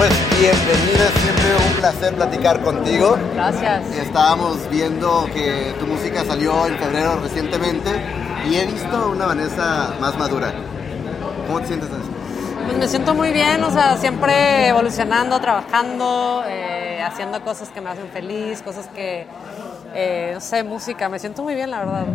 Pues bienvenida, es siempre un placer platicar contigo. Gracias. Estábamos viendo que tu música salió en febrero recientemente y he visto una Vanessa más madura. ¿Cómo te sientes en eso? Pues me siento muy bien, o sea, siempre evolucionando, trabajando, eh, haciendo cosas que me hacen feliz, cosas que, eh, no sé, música. Me siento muy bien, la verdad.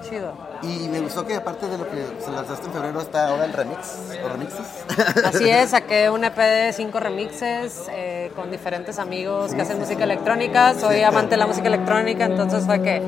Chido. Y me gustó que aparte de lo que se lanzaste en febrero está ahora el remix o remixes. Así es, saqué un EP de cinco remixes eh, con diferentes amigos que hacen música electrónica. Soy amante de la música electrónica, entonces fue que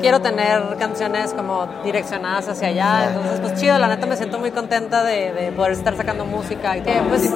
quiero tener canciones como direccionadas hacia allá. Entonces, pues chido, la neta me siento muy contenta de, de poder estar sacando música. Y que, pues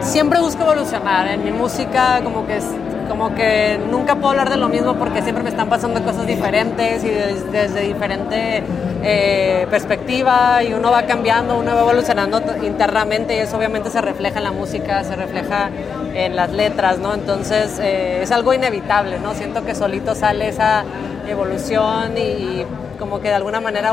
siempre busco evolucionar en mi música, como que es como que nunca puedo hablar de lo mismo porque siempre me están pasando cosas diferentes y des- desde diferente eh, perspectiva y uno va cambiando, uno va evolucionando internamente y eso obviamente se refleja en la música, se refleja en las letras, ¿no? Entonces eh, es algo inevitable, ¿no? Siento que solito sale esa evolución y, y como que de alguna manera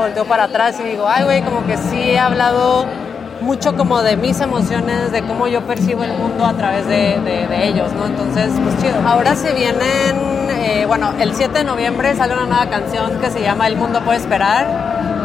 volteo para atrás y digo, ay, güey, como que sí he hablado mucho como de mis emociones, de cómo yo percibo el mundo a través de, de- de ellos, ¿no? Entonces, pues chido. Ahora se vienen, eh, bueno, el 7 de noviembre sale una nueva canción que se llama El Mundo Puede Esperar,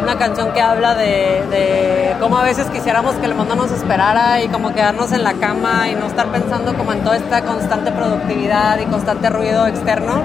una canción que habla de, de cómo a veces quisiéramos que el mundo nos esperara y como quedarnos en la cama y no estar pensando como en toda esta constante productividad y constante ruido externo.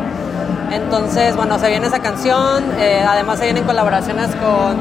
Entonces, bueno, se viene esa canción, eh, además se vienen colaboraciones con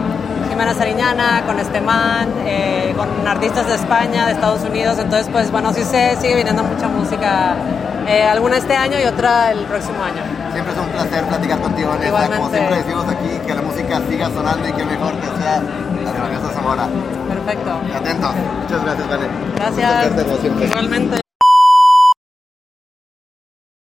Jimena Sariñana, con Estemán, eh, con artistas de España, de Estados Unidos, entonces pues bueno, sí se sigue viniendo mucha música, eh, alguna este año y otra el próximo año. Siempre es un placer platicar contigo, Vanessa. Como siempre decimos aquí, que la música siga sonando y que mejor que sea la de Vanessa Zamora. Perfecto. Atento. Muchas gracias, Vanessa. Gracias. Igualmente.